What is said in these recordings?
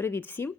Привіт всім!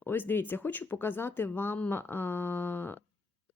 Ось дивіться, хочу показати вам а,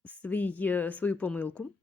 свій, е, свою помилку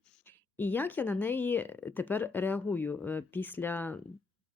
і як я на неї тепер реагую е, після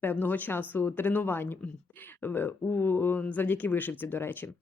певного часу тренувань у, завдяки вишивці, до речі,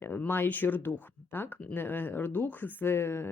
е, маючи рдух. Так? Рдух з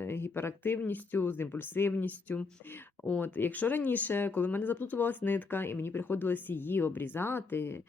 гіперактивністю, з імпульсивністю. От, якщо раніше, коли в мене заплутувалась нитка, і мені приходилось її обрізати,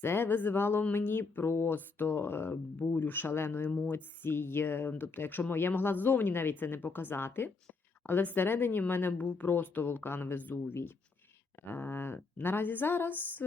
це визивало в мені просто е, бурю шалену емоцій. е, Тобто, якщо я могла ззовні навіть це не показати, але всередині в мене був просто вулкан Везувій. Е, Наразі зараз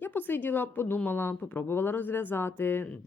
я посиділа, подумала, попробувала розв'язати,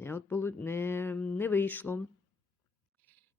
не, не вийшло.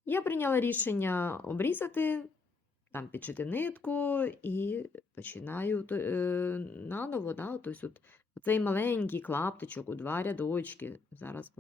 Я прийняла рішення обрізати, там підшити нитку і починаю то- е, наново, да, тобто от, оцей маленький клаптичок у два рядочки. Зараз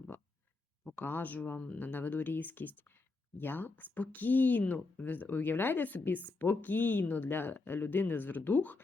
покажу вам, на- наведу різкість. Я спокійно, ви уявляєте собі, спокійно для людини з рдух,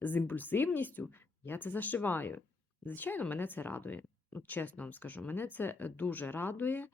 з імпульсивністю, я це зашиваю. Звичайно, мене це радує. От чесно вам скажу, мене це е, дуже радує.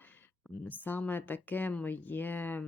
Саме таке моє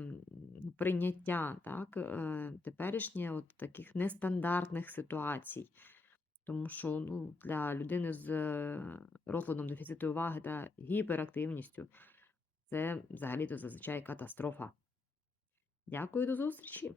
прийняття, так, е, теперішнє от таких нестандартних ситуацій. Тому що ну, для людини з е, розладом дефіциту уваги та гіперактивністю це взагалі-то зазвичай катастрофа. Дякую, до зустрічі!